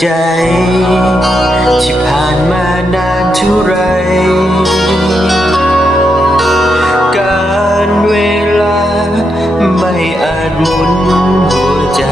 ใจ ที่ผ่านมานานเท่าไร การเวลาไม่อาจหมุนหัวใจ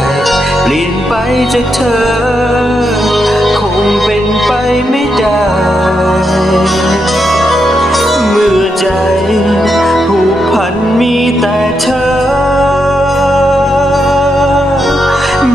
เปลี่ยนไปจากเธอ คงเป็นไปไม่ได้ เมื่อใจผูกพันมีแต่เธอ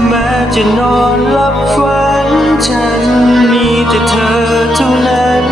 แม้จะนอนหลับ มีแต่เธอเท่านั้น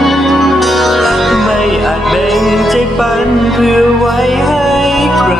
ไม่อาจแบ่งใจปันเพื่อไว้ให้ใคร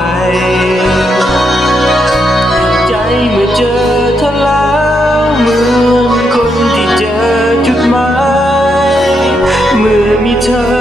ใจเมื่อเจอเธอแล้วเหมือนคนที่เจอจุดหมาย เมื่อมีเธอ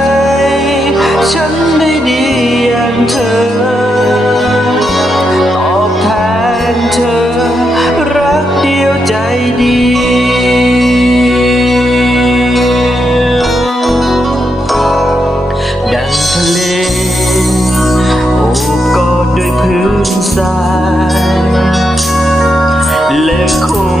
คง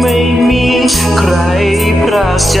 ไม่มีใครพรากใจ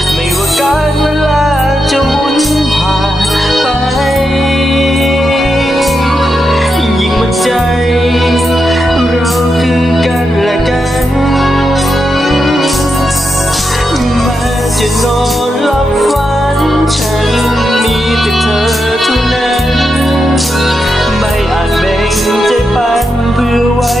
น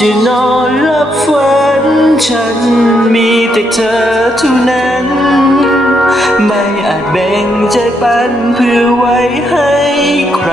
จะนอนรับฝัน ฉันมีแต่เธอเท่านั้น ไม่อาจแบ่งใจปันเพื่อไว้ให้ใคร